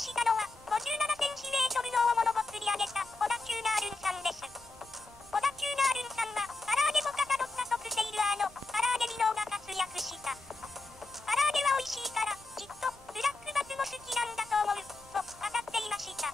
したのは、57センチメートルの大物を釣り上げた、小田急ナールンさんです。小田急ナールンさんは、唐揚げもかかどった特製ルアーの、唐揚げ技能が活躍した。唐揚げは美味しいから、きっと、ブラックバスも好きなんだと思う、と語っていました。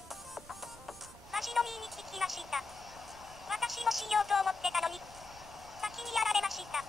マジのみに聞きました。私もしようと思ってたのに、先にやられました。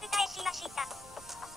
伝えしました。